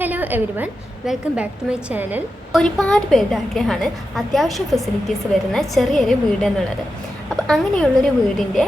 Hello everyone welcome back to my channel ഒരുപാട് പേരുടെ ആഗ്രഹമാണ് അത്യാവശ്യം ഫെസിലിറ്റീസ് വരുന്ന ചെറിയൊരു വീട് എന്നുള്ളത്. അപ്പോൾ അങ്ങനെയുള്ളൊരു വീടിന്റെ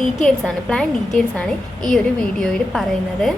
ഡീറ്റെയിൽസ് ആണ് പ്ലാൻ ഡീറ്റെയിൽസ് ആണ് ഈ ഒരു വീഡിയോയിൽ പറയുന്നത്.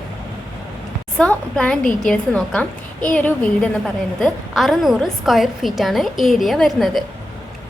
സോ പ്ലാൻ ഡീറ്റെയിൽസ് നോക്കാം. ഈ ഒരു വീട് എന്ന് പറയുന്നത് അറുന്നൂറ് സ്ക്വയർ ഫീറ്റാണ് ഏരിയ വരുന്നത്.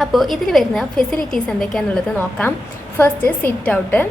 അപ്പോൾ ഇതിൽ വരുന്ന ഫെസിലിറ്റീസ് എന്തൊക്കെയാണെന്നുള്ളത് നോക്കാം. ഫസ്റ്റ് സിറ്റ് ഔട്ട്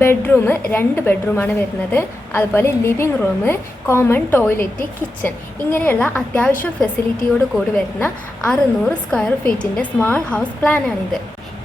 ബെഡ്റൂം രണ്ട് ബെഡ്റൂമാണ് വരുന്നത്. അതുപോലെ living room common toilet kitchen. ഇങ്ങനെയുള്ള അത്യാവശ്യം ഫെസിലിറ്റിയോട് കൂടി വരുന്ന അറുന്നൂറ് സ്ക്വയർ ഫീറ്റിന്റെ സ്മാൾ ഹൗസ് പ്ലാനാണിത്.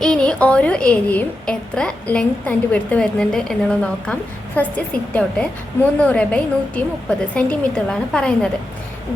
ഇനി ഓരോ ഏരിയയും എത്ര ലെങ്ത് ആൻഡ് വിടുത്ത് വരുന്നുണ്ട് എന്നുള്ളത് നോക്കാം. ഫസ്റ്റ് സിറ്റ് ഔട്ട് മുന്നൂറ് ബൈ നൂറ്റി മുപ്പത് സെന്റിമീറ്ററിലാണ് പറയുന്നത്.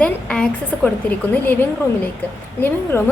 ദെൻ ആക്സസ് കൊടുത്തിരിക്കുന്നു ലിവിങ് റൂമിലേക്ക് ലിവിങ് റൂം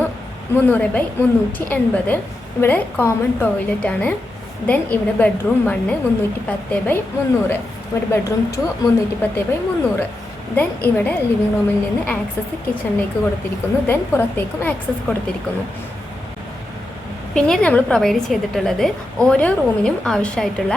മുന്നൂറ് ബൈ മുന്നൂറ്റി എൺപത് ഇവിടെ കോമൺ ടോയ്ലറ്റ് ആണ്. ദെൻ ഇവിടെ ബെഡ്റൂം വണ്ണ് മുന്നൂറ്റി പത്ത് ബൈ മുന്നൂറ്. ഇവിടെ ബെഡ്റൂം ടു മുന്നൂറ്റി പത്ത് ബൈ മുന്നൂറ്. ദെൻ ഇവിടെ ലിവിങ് റൂമിൽ നിന്ന് ആക്സസ് കിച്ചണിലേക്ക് കൊടുത്തിരിക്കുന്നു. ദെൻ പുറത്തേക്കും ആക്സസ് കൊടുത്തിരിക്കുന്നു. പിന്നീട് നമ്മൾ പ്രൊവൈഡ് ചെയ്തിട്ടുള്ളത് ഓരോ റൂമിനും ആവശ്യമായിട്ടുള്ള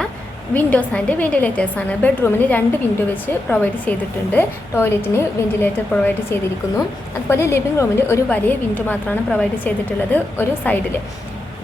വിൻഡോസ് ആൻഡ് വെന്റിലേറ്റേഴ്സ് ആണ്. ബെഡ്റൂമിന് രണ്ട് വിൻഡോ വെച്ച് പ്രൊവൈഡ് ചെയ്തിട്ടുണ്ട്. ടോയ്ലറ്റിന് വെന്റിലേറ്റർ പ്രൊവൈഡ് ചെയ്തിരിക്കുന്നു. അതുപോലെ ലിവിംഗ് റൂമിൽ ഒരു വലിയ വിൻഡോ മാത്രമാണ് പ്രൊവൈഡ് ചെയ്തിട്ടുള്ളത് ഒരു സൈഡിൽ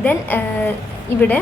ദെൻ ഇവിടെ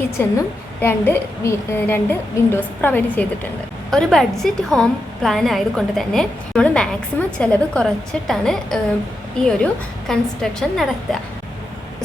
കിച്ചണിനും രണ്ട് രണ്ട് വിൻഡോസ് പ്രൊവൈഡ് ചെയ്തിട്ടുണ്ട്. ഒരു ബഡ്ജറ്റ് ഹോം പ്ലാൻ ആയതുകൊണ്ട് തന്നെ നമ്മൾ മാക്സിമം ചിലവ് കുറച്ചിട്ടാണ് ഈ ഒരു കൺസ്ട്രക്ഷൻ നടത്തുക.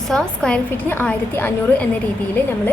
സോ സ്ക്വയർ ഫീറ്റിന് ആയിരത്തി അഞ്ഞൂറ് എന്ന രീതിയിൽ നമ്മൾ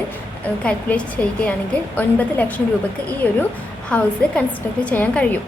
കാൽക്കുലേറ്റ് ചെയ്യുകയാണെങ്കിൽ ഒൻപത് ലക്ഷം രൂപയ്ക്ക് ഈ ഒരു ഹൗസ് കൺസ്ട്രക്ട് ചെയ്യാൻ കഴിയും.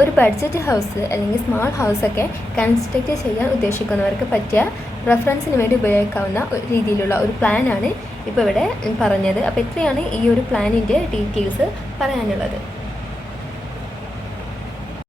ഒരു ബഡ്ജറ്റ് ഹൗസ് അല്ലെങ്കിൽ സ്മാൾ ഹൗസൊക്കെ കൺസ്ട്രക്ട് ചെയ്യാൻ ഉദ്ദേശിക്കുന്നവർക്ക് പറ്റിയ റെഫറൻസിന് വേണ്ടി ഉപയോഗിക്കാവുന്ന രീതിയിലുള്ള ഒരു പ്ലാനാണ് ഇപ്പോൾ ഇവിടെ പറഞ്ഞത്. അപ്പോൾ ഇത്രയാണ് ഈ ഒരു പ്ലാനിന്റെ ഡീറ്റെയിൽസ് പറയാനുള്ളത്.